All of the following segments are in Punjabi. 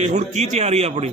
ਤੇ ਹੁਣ ਕੀ ਤਿਆਰੀ ਆ ਆਪਣੀ?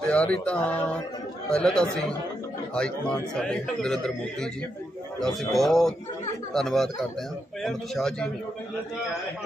ਤਿਆਰੀ ਤਾਂ ਪਹਿਲਾਂ ਤਾਂ ਅਸੀਂ ਹਾਈ ਕਮਾਂਡ ਸਾਡੇ ਨਰਿੰਦਰ ਮੋਦੀ ਜੀ ਦਾ ਅਸੀਂ ਬਹੁਤ ਧੰਨਵਾਦ ਕਰਦੇ ਹਾਂ ਅਮਿਤ ਸ਼ਾਹ ਜੀ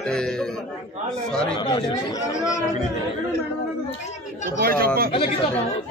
ਤੇ ਸਾਰੀ ਬੀਜੇਪੀ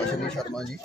ਅਸ਼ਵਨੀ ਸ਼ਰਮਾ ਜੀ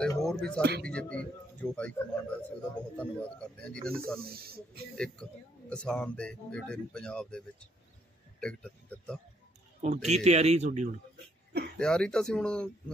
ਤੇ ਹੋਰ ਵੀ ਸਾਰੀ ਬੀਜੇਪੀ ਜੋ ਹਾਈ ਕਮਾਂਡ ਹੈ ਅਸੀਂ ਉਹਦਾ ਬਹੁਤ ਧੰਨਵਾਦ ਕਰਦੇ ਹਾਂ ਜਿਨ੍ਹਾਂ ਨੇ ਸਾਨੂੰ ਇੱਕ ਕਿਸਾਨ ਦੇ ਬੇਟੇ ਨੂੰ ਪੰਜਾਬ ਦੇ ਵਿੱਚ ਟਿਕਟ ਦਿੱਤਾ। ਹੁਣ ਕੀ ਤਿਆਰੀ ਤੁਹਾਡੀ ਹੁਣ? ਤਿਆਰੀ ਤਾਂ ਅਸੀਂ ਹੁਣ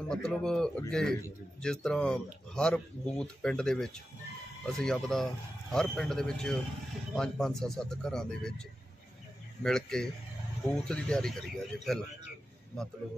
ਮਤਲਬ ਅੱਗੇ ਜਿਸ ਤਰ੍ਹਾਂ ਹਰ ਬੂਥ ਪਿੰਡ ਦੇ ਵਿੱਚ ਅਸੀਂ ਆਪਦਾ ਹਰ ਪਿੰਡ ਦੇ ਵਿੱਚ ਪੰਜ ਪੰਜ ਸੱਤ ਸੱਤ ਘਰਾਂ ਦੇ ਵਿੱਚ ਮਿਲ ਕੇ ਬੂਥ ਦੀ ਤਿਆਰੀ ਕਰੀ ਆ ਜੇ ਪਹਿਲਾਂ ਮਤਲਬ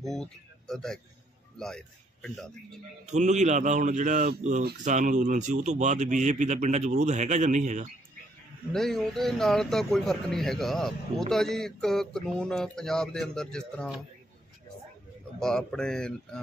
ਬੂਥ ਅਧਿਕ ਲਾਏ ਨੇ ਪਿੰਡਾਂ ਦੇ ਵਿੱਚ। ਤੁਹਾਨੂੰ ਕੀ ਲੱਗਦਾ ਹੁਣ ਜਿਹੜਾ ਕਿਸਾਨ ਅੰਦੋਲਨ ਸੀ ਉਹ ਤੋਂ ਬਾਅਦ ਬੀਜੇਪੀ ਦਾ ਪਿੰਡਾਂ 'ਚ ਵਿਰੋਧ ਹੈਗਾ ਜਾਂ ਨਹੀਂ ਹੈਗਾ? ਨਹੀਂ ਉਹਦੇ ਨਾਲ ਤਾਂ ਕੋਈ ਫ਼ਰਕ ਨਹੀਂ ਹੈਗਾ। ਉਹ ਤਾਂ ਜੀ ਇੱਕ ਕਾਨੂੰਨ ਪੰਜਾਬ ਦੇ ਅੰਦਰ ਜਿਸ ਤਰ੍ਹਾਂ ਆਪਣੇ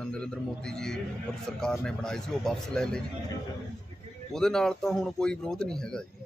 ਨਰਿੰਦਰ ਮੋਦੀ ਜੀ ਔਰ ਸਰਕਾਰ ਨੇ ਬਣਾਈ ਸੀ ਉਹ ਵਾਪਸ ਲੈ ਜੀ ਉਹਦੇ ਨਾਲ ਤਾਂ ਹੁਣ ਕੋਈ ਵਿਰੋਧ ਨਹੀਂ ਹੈਗਾ ਜੀ।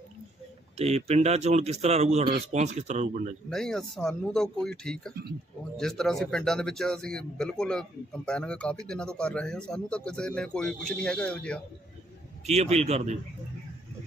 ਤੇ ਪਿੰਡਾਂ 'ਚ ਹੁਣ ਕਿਸ ਤਰ੍ਹਾਂ ਰਹੂ ਤੁਹਾਡਾ ਰਿਸਪੌਂਸ ਕਿਸ ਤਰ੍ਹਾਂ ਰਹੂ ਪਿੰਡਾਂ 'ਚ? ਨਹੀਂ ਸਾਨੂੰ ਤਾਂ ਕੋਈ ਠੀਕ ਆ। ਉਹ ਜਿਸ ਤਰ੍ਹਾਂ ਅਸੀਂ ਪਿੰਡਾਂ ਦੇ ਵਿੱਚ ਅਸੀਂ ਬਿਲਕੁਲ ਕੰਪੈਨਿੰਗ ਕਾਫੀ ਦਿਨਾਂ ਤੋਂ ਕਰ ਰਹੇ ਹਾਂ ਸਾਨੂੰ ਤਾਂ ਕਿਸੇ ਨੇ ਕੋਈ ਕੁਝ ਨਹੀਂ ਹੈਗਾ ਇਹੋ ਜਿਹਾ। ਕੀ ਅਪੀਲ ਕਰਦੇ ਹੋ?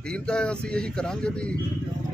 ਅਪੀਲ ਤਾਂ ਅਸੀਂ ਇਹੀ ਕਰਾਂਗੇ ਵੀ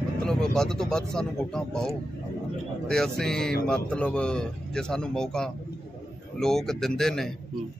ਮਤਲਬ ਵੱਧ ਤੋਂ ਵੱਧ ਸਾਨੂੰ ਵੋਟਾਂ ਪਾਓ। ਤੇ ਅਸੀਂ ਮਤਲਬ ਜੇ ਸਾਨੂੰ ਮੌਕਾ ਲੋਕ ਦਿੰਦੇ ਨੇ।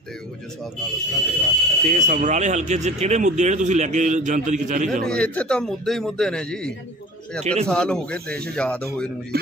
ਤੇ ਉਹ ਜਿਸ ਹਿਸਾਬ ਨਾਲ ਅਸੀਂ ਤੇ ਸਮਰਾਲੇ ਹਲਕੇ 'ਚ ਕਿਹੜੇ ਮੁੱਦੇ ਜਿਹੜੇ ਤੁਸੀਂ ਲੈ ਕੇ ਜਨਤਾ ਦੀ ਕਚਹਿਰੀ ਜਾਓਗੇ ਇੱਥੇ ਤਾਂ ਮੁੱਦੇ ਹੀ ਮੁੱਦੇ ਨੇ ਜੀ। 75 ਸਾਲ ਹੋ ਗਏ ਦੇਸ਼ ਆਜ਼ਾਦ ਹੋਏ ਨੂੰ ਜੀ।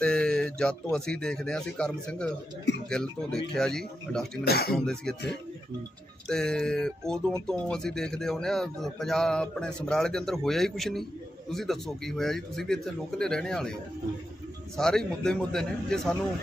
ਤੇ ਜਦ ਤੋਂ ਅਸੀਂ ਦੇਖਦੇ ਹਾਂ ਅਸੀਂ ਕਰਮ ਸਿੰਘ ਗਿੱਲ ਤੋਂ ਦੇਖਿਆ ਜੀ ਇੰਡਸਟਰੀ ਮਿਨਿਸਟਰ ਹੁੰਦੇ ਸੀ ਇੱਥੇ। ਤੇ ਉਦੋਂ ਤੋਂ ਅਸੀਂ ਦੇਖਦੇ ਆਉਂਦੇ ਆ ਪੰਜਾਬ ਆਪਣੇ ਸਮਰਾਲੇ ਦੇ ਅੰਦਰ ਹੋਇਆ ਹੀ ਕੁਝ ਨਹੀਂ। ਤੁਸੀਂ ਦੱਸੋ ਕੀ ਹੋਇਆ ਜੀ? ਤੁਸੀਂ ਵੀ ਇੱਥੇ ਲੋਕਲ ਲੋਕਲੇ ਰਹਿਣੇ ਵਾਲੇ ਹੋ। ਸਾਰੇ ਹੀ ਮੁੱਦੇ ਮੁੱਦੇ ਨੇ। ਜੇ ਸਾਨੂੰ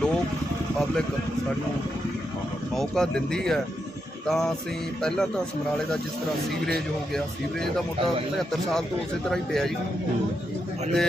ਲੋਕ ਪਬਲਿਕ ਸਾਨੂੰ ਮੌਕਾ ਦਿੰਦੀ ਹੈ, ਤਾਂ ਅਸੀਂ ਪਹਿਲਾਂ ਤਾਂ ਸਮਰਾਲੇ ਦਾ ਜਿਸ ਤਰ੍ਹਾਂ ਸੀਵਰੇਜ ਹੋ ਗਿਆ, ਸੀਵਰੇਜ ਦਾ ਮੁੱਦਾ 75 ਸਾਲ ਤੋਂ ਉਸੇ ਤਰ੍ਹਾਂ ਹੀ ਪਿਆ ਜੀ। ਤੇ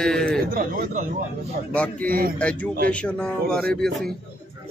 ਬਾਕੀ ਐਜੂਕੇਸ਼ਨ ਬਾਰੇ ਵੀ ਅਸੀਂ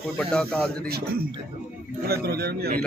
ਕੋਈ ਵੱਡਾ ਕਾਲਜ ਦੀ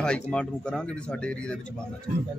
ਹਾਈ ਕਮਾਂਡ ਨੂੰ ਕਰਾਂਗੇ ਵੀ ਸਾਡੇ ਏਰੀਆ ਦੇ ਵਿੱਚ ਬੰਦ ਚਾਹੀਦਾ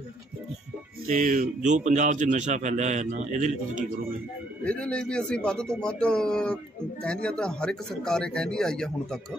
ਤੇ ਜੋ ਪੰਜਾਬ 'ਚ ਨਸ਼ਾ ਫੈਲਿਆ ਹੋਇਆ ਨਾ ਇਹਦੇ ਲਈ ਤੁਸੀਂ ਕੀ ਕਰੋਗੇ? ਇਹਦੇ ਲਈ ਵੀ ਅਸੀਂ ਵੱਧ ਤੋਂ ਵੱਧ ਕਹਿੰਦੀਆਂ ਤਾਂ ਹਰ ਇੱਕ ਸਰਕਾਰ ਇਹ ਕਹਿੰਦੀ ਆਈ ਆ ਹੁਣ ਤੱਕ।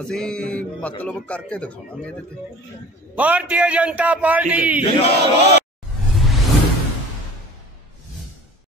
ਅਸੀਂ ਮਤਲਬ ਕਰਕੇ ਦਿਖਾਵਾਂਗੇ ਇਹਦੇ ਤੇ। ਭਾਰਤੀ ਜਨਤਾ ਪਾਰਟੀ।